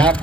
ครับ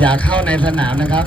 อย่าเข้าในสนามนะครับ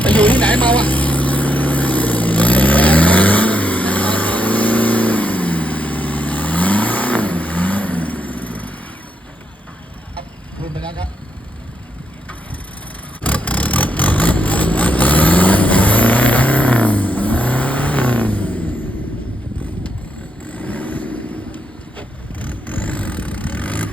ไปอยู่ที่ไหนมาวะ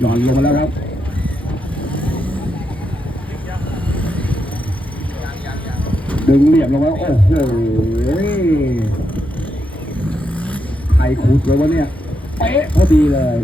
หย่อนลงมาแล้วครับดึงเหลี่ยมลงมาโอ้โหใครขูดเลยวะเนี่ย เป๊ะพอดีเลย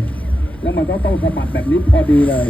แล้วมันก็ต้องสะบัดแบบนี้พอดีเลย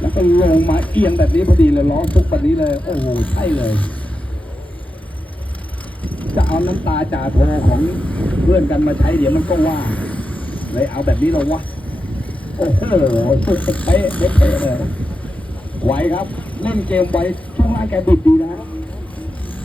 แล้วก็ลงมาเอียงแบบนี้พอดีเลยล้อซุกแบบนี้เลย โอ้โห ใช่เลย จะเอาน้ำตาจ่าโทของเพื่อนกันมาใช้เดี๋ยวมันก็ว่า เลยเอาแบบนี้เราวะ โอ้โหสุดเป๊ะเป๊ะเป๊ะเลยไหวครับเล่นเกมไวช่วงล่างแกบิดดีนะ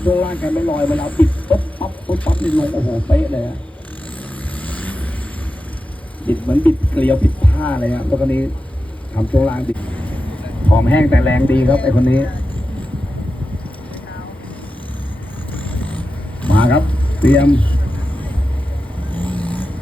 ช่วงล่างแกไม่ลอยเวลาบิดปุ๊บปั๊บปุ๊บปั๊บนี่ลงโอ้โหเป๊ะเลยอะบิดเหมือนบิดเกลียวบิดผ้าเลยอะแล้วคนนี้ทำช่วงล่างบิดหอมแห้งแต่แรงดีครับไอคนนี้ มาครับ เตรียม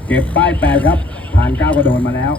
เก็บป้ายแปดครับ ผ่านเก้ากระโดดมาแล้ว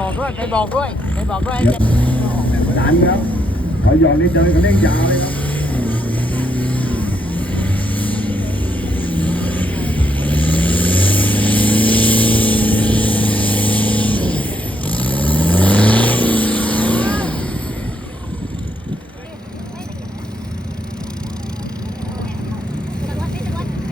บอกด้วยไปบอกด้วยไปบอกด้วยเดี๋ยวดันครับขอหยอนนี่เดินเขาเร่นยาวเลยครับ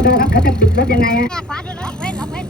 มาดูครับเขาจะปิดรถยังไงฮะขวาด้วยเลยเว้นออกเว้น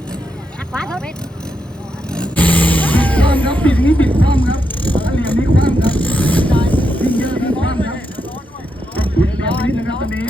หักขวาเว้นคว่ำครับบิดนี้บิดคว่ำครับเหลี่ยมนี้คว่ำครับยิ่งเยอะยิ่งคว่ำครับบิดแบบนี้นะครับตอนนี้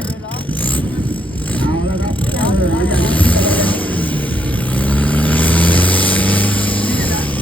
เอาแล้วครับโอ้โหอย่างนี้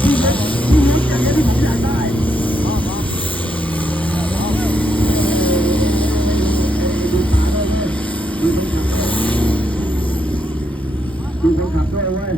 ที่เล็กที่เล็กอย่างนี้ที่ผมอยากได้ดูคนขับด้วยเว้ย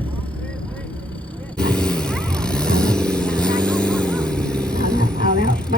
เอา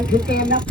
แล้วมันคือเกมแล้ว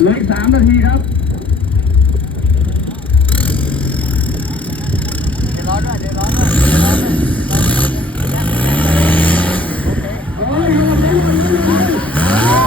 เหลืออีกสามนาทีครับเดี๋ยวร้อนด้วยเดี๋ยวร้อนด้วยเดี๋ยวร้อนด้วย โอ้ยเอาไปเลยเอา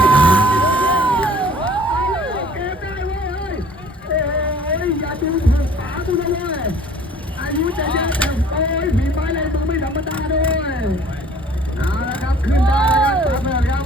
ไปเลยเก็บได้เว้ยเฮ้ยโอ้ยอย่าดูถูกป๋ากูนะเว้ยอายุจะเยอะแต่โอ้ยฝีไม้ลายมือไม่ธรรมดาด้วยเอาละครับขึ้นได้แล้วครับตามเลยครับ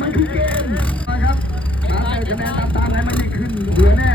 มันคือเกมนะครับตามเลยคะแนนตามตามไหนมันได้ขึ้นหัวแน่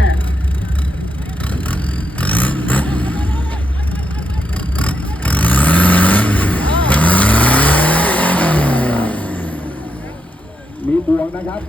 มีบวกนะครับ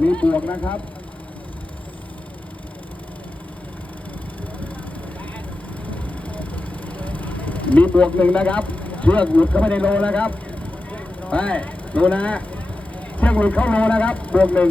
มีบวกนะครับมีบวกหนึ่งนะครับ เชือกหลุดเข้าไปในโลนะครับ ไป ดูนะฮะ เชือกหลุดเข้าโลนะครับบวกหนึ่ง